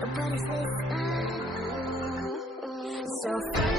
Nobody's listening. So far.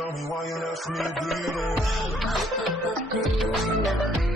Tell me why you left me bleeding.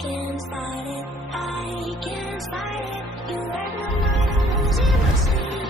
Can't fight it. I can't fight it. You wreck my mind, I'm losing my sleep.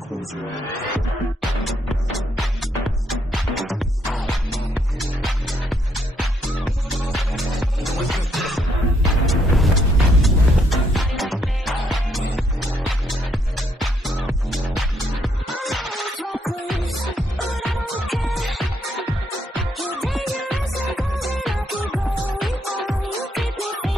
Close your eyes.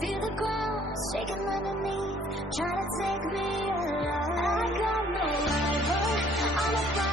Feel the ground shaking underneath, trying to take me alive. I got no rival, I'ma find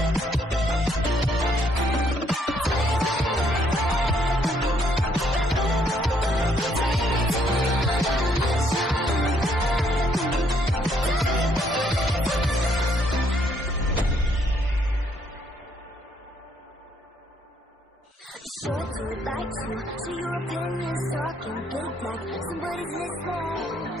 To so your opinion's talking big like somebody's listening.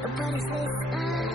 Nobody's listening.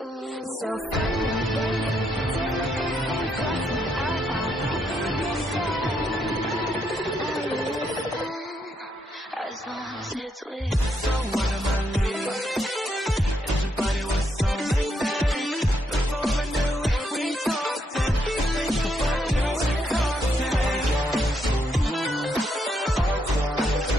Mm-hmm. So funny,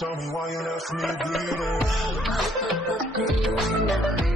Tell me why you left me bleeding.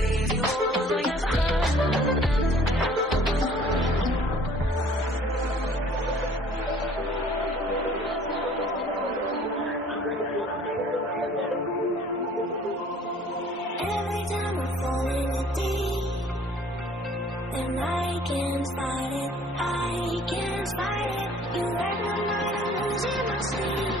can't fight it. I can't fight it. You're up night, I'm losing my sleep.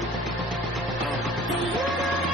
You know